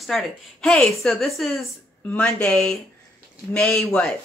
started. Hey, so this is Monday, May what?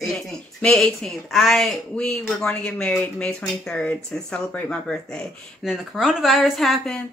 18th. May 18th. I we were going to get married May 23rd to celebrate my birthday. And then the coronavirus happened.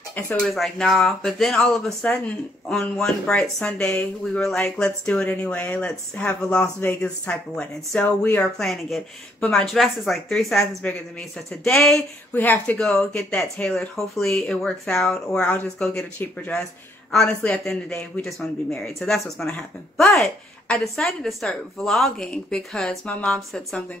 And so it was like, nah. But then all of a sudden, on one bright Sunday, we were like, let's do it anyway. Let's have a Las Vegas type of wedding. So we are planning it. But my dress is like three sizes bigger than me. So today we have to go get that tailored. Hopefully it works out or I'll just go get a cheaper dress. Honestly, at the end of the day, we just want to be married. So that's what's going to happen. But I decided to start vlogging because my mom said something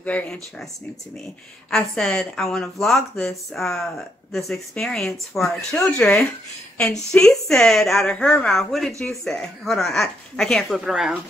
very interesting to me. I said, I want to vlog this, uh, this experience for our children. and she said out of her mouth, what did you say? Hold on. I, I can't flip it around.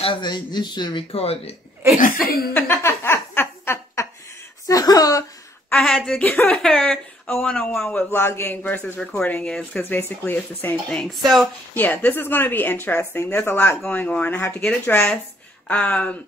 I said you should record it. so I had to give her a one-on-one what vlogging versus recording is because basically it's the same thing. So yeah, this is going to be interesting. There's a lot going on. I have to get a dress. Um,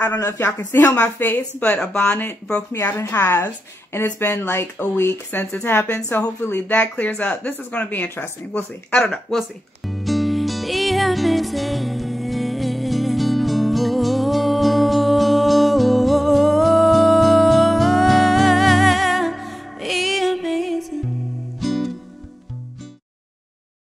I don't know if y'all can see on my face, but a bonnet broke me out in halves and it's been like a week since it's happened. So hopefully that clears up. This is going to be interesting. We'll see. I don't know. We'll see.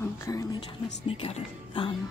I'm currently trying to sneak out of um,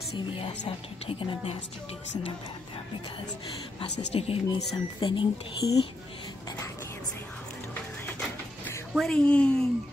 CVS after taking a nasty deuce in their bathroom because my sister gave me some thinning tea and I can't stay off the toilet. Wedding!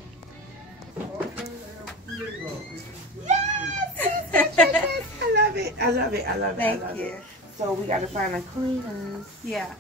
Yes! I love it. I love it. I love it. Thank love you. It. So we gotta find a cleaners. Yeah.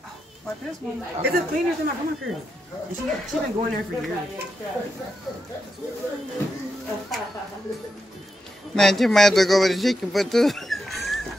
Well, there's one. It's a cleaners in my grandma's And she, she been going there for years. Now you might have to go with the chicken, but too.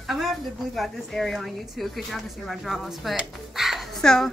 I'm gonna have to bleep out this area on YouTube because y'all can see my drawers. But so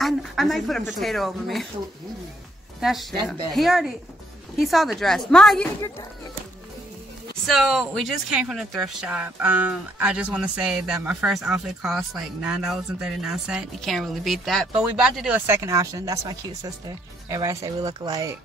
I, I might put a potato over me. That's true. That's bad. He already he saw the dress. Ma, you, you're done. So we just came from the thrift shop. Um, I just want to say that my first outfit cost like nine dollars and thirty nine cent. You can't really beat that. But we about to do a second option. That's my cute sister. Everybody say we look alike.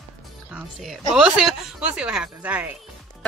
I don't see it, but we'll see. We'll see what happens. All right.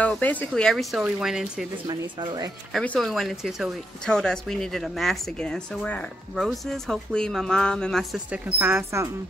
So basically, every store we went into, this is my niece, by the way. Every store we went into told, we, told us we needed a mask to get in. So we're at Roses. Hopefully, my mom and my sister can find something.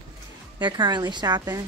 They're currently shopping,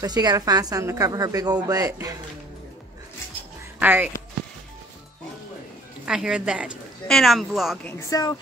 but she got to find something to cover her big old butt. All right. I hear that. And I'm vlogging. So,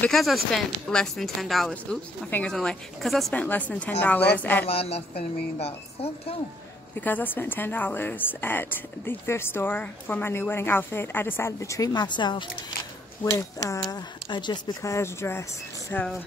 because I spent less than $10, oops, my finger's in the way. Because I spent less than $10 I at line not spending a million dollars. So. Because I spent $10 at the thrift store for my new wedding outfit, I decided to treat myself with uh, a just because dress. So,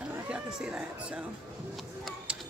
I don't know if y'all can see that. So,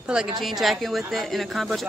put like a jean jacket with it and a combo.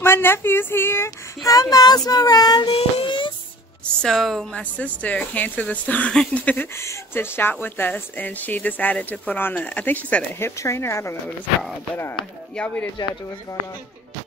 My nephew's here. Hi, Miles Morales. So my sister came to the store to, shop with us, and she decided to put on a, I think she said a hip trainer. I don't know what it's called, but uh, y'all be the judge of what's going on.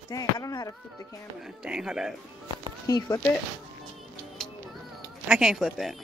Dang, I don't know how to flip the camera. Dang, hold up. Can you flip it? I can't flip it.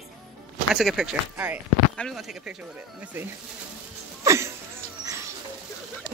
I took a picture. All right, I'm just gonna take a picture with it. Let me see.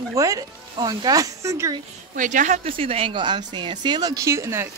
what on God's green? Wait, y'all have to see the angle I'm seeing. See, it look cute in the.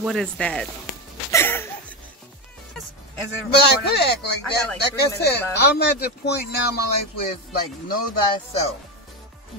What is that? Is it But I recording? could act like that. got, like, like I said, left. I'm at the point now in my life where it's like know thyself.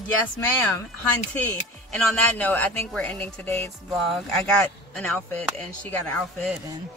Yes, ma'am. Hunty. And on that note, I think we're ending today's vlog. I got an outfit, and she got an outfit, and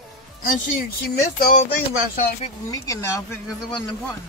And she she missed the whole thing about showing people me getting the outfit because it wasn't important.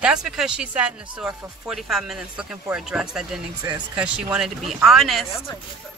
That's because she sat in the store for 45 minutes looking for a dress that didn't exist because she wanted to be honest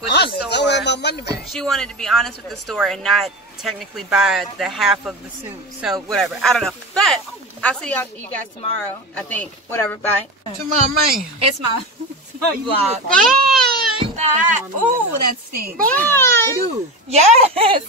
with Honest, the I store. want my money back. She wanted to be honest with the store and not technically buy the half of the suit. So whatever. I don't know. But I'll see y'all you guys tomorrow. I think. Whatever. Bye. To my man. It's my, it's my vlog. Bye. Bye. Ooh, that stinks. Bye. Yes.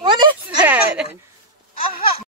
What is that? Uh-huh.